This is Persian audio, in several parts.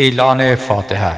اعلان فاتحه.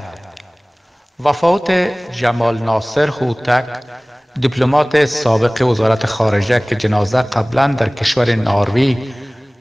وفات جمال ناصر هوتک دیپلمات سابق وزارت خارجه که جنازه قبلا در کشور ناروی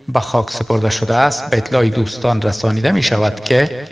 به خاک سپرده شده است به اطلاع دوستان رسانیده می شود که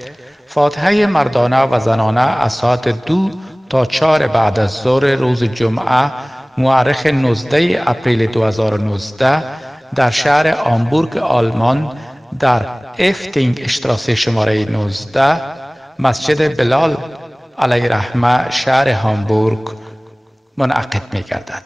فاتحه مردانه و زنانه از ساعت دو تا چهار بعد از ظهر روز جمعه مورخ 19 اپریل 2019 در شهر آمبورگ آلمان در افتینگ اشتراسه شماره 19 مسجد بلال علیه رحمه شهر هامبورگ منعقد می گردد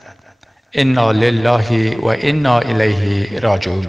انا لله و انا الیه راجعون.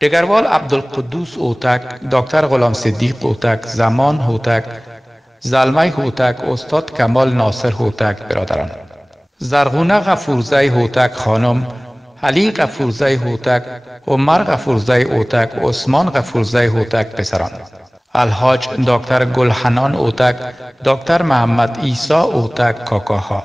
دگروال عبدالقدوس اوتک دکتر غلام صدیق اوتک زمان اوتک زلمه هوتک استاد کمال ناصر هوتک برادران. زرغونه غفورزی هوتک خانم علی غفورزی هوتک عمر غفورزی اوتک عثمان غفورزی هوتک پسران. الحاج دکتر گلحنان اوتک دکتر محمد عیسی اوتک کاکاها.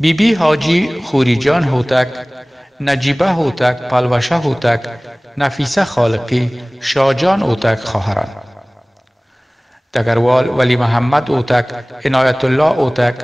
بی بی حاجی خوریجان هوتک نجیبه هوتک پلوشه هوتک نفیسه خالقی شاجان اوتک خواهران. دگروال ولی محمد اوتک عنایت الله اوتک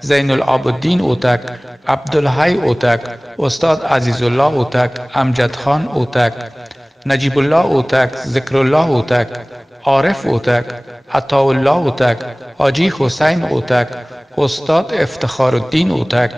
زین العابدین اوتک عبدالحی اوتک استاد عزیز الله اوتک امجد خان اوتک نجیب الله اوتک ذکر الله اوتک عارف اوتک عطا الله اوتک حاجی حسین اوتک استاد افتخار الدین اوتک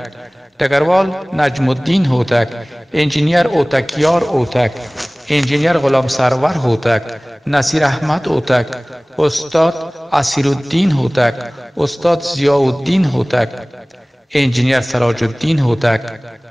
دگروال نجم الدین هوتک انجینیر اوتکیار اوتک انجینیر غلام سرور هوتک نصیر احمد اوتک استاد اسیرالدین هوتک استاد الدین هوتک انجینیر سراج الدین هوتک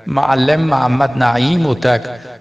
معلم محمد نعیم اوتک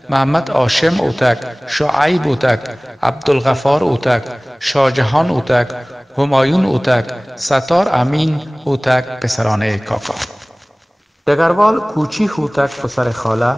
محمد آشم اوتک شعیب اوتک عبدالغفار اوتک شاجهان اوتک همایون اوتک ستار امین اوتک پسرانه کاکا. دگروال کوچی هوتک پسر خاله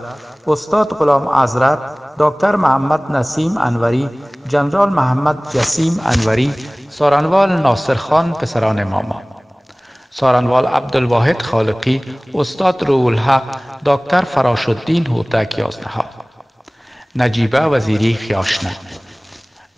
استاد غلام ازرد دکتر محمد نسیم انوری جنرال محمد جسیم انوری سارنوال ناصر خان پسران ماما. سارنوال عبدالواحد خالقی استاد رو الحق دکتر فراش الدین هوتک یازده نجیبه وزیری خیاشنه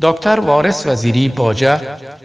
دکتر وارث وزیری باجه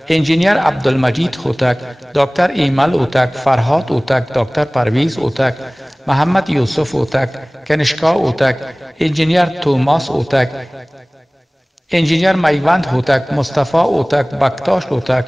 انجینیر عبدالمجید خوتک دکتر ایمل اوتک فرهاد اوتک دکتر پرویز اوتک محمد یوسف اوتک کنشکا اوتک انجینیر توماس اوتک انجینیر میوند هوتک مصطفی اوتک بکتاش هوتک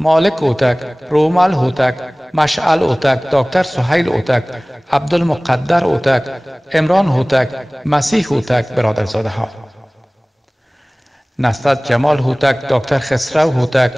مالک اوتک رومال هوتک مشعل اوتک دکتر سهیل اوتک عبدالمقدر اوتک امران هوتک مسیح اوتک برادرزاده ها نستد جمال هوتک دکتر خسرو هوتک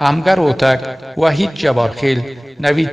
امگر هوتک وحید جبارخیل نوید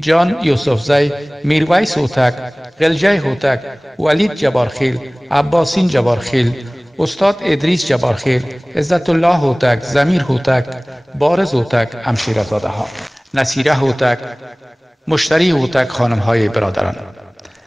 جان یوسفزی میرویس هوتک غلجه هوتک ولید جبارخیل عباسین جبارخیل استاد ادریس جبارخیل عزت الله هوتک زمیر هوتک بارز هوتک امشیرزاده ها نصیره هوتک مشتری هوتک خانم های برادران.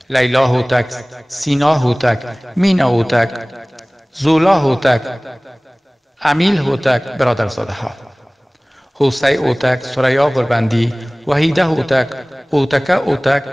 لیلا هوتک سینا هوتک مینا هوتک زولا هوتک امیل هوتک برادرزاده ها حوسی اوتک سریا گربندی وحیده اوتک اوتکه اوتک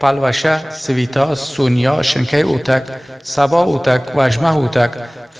پلوشه سویتا سونیا شنکه اوتک سبا اوتک وجمه اوتک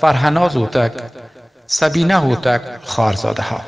فرهناز اوتک سبینه اوتک خارزاده ها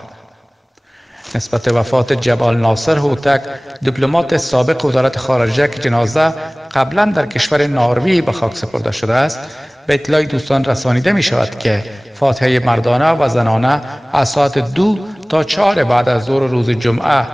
نسبت وفات جبال ناصر هوتک دیپلمات سابق وزارت خارجه که جنازه قبلا در کشور ناروی به خاک سپرده شده است به اطلاع دوستان رسانیده می شود که فاتحه مردانه و زنانه از ساعت دو تا چهار بعد از ظهر روز جمعه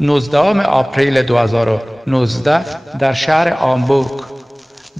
19 آپریل 2019 در شهر هامبورگ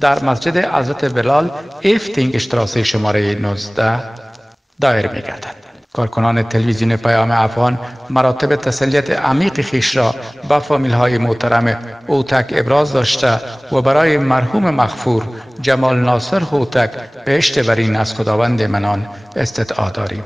در مسجد حضرت بلال افتینگ اشتراسه شماره 19 دایر می گردد. کارکنان تلویزیون پیام افغان مراتب تسلیت عمیق خویش را به فامیل های محترم اوتک ابراز داشته و برای مرحوم مغفور جمال ناصر هوتک بهشت برین از خداوند منان استدعا داریم.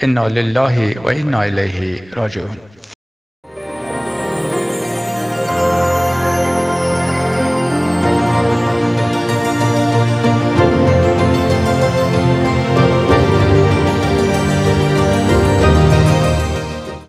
انا لله و انا الیه راجعون.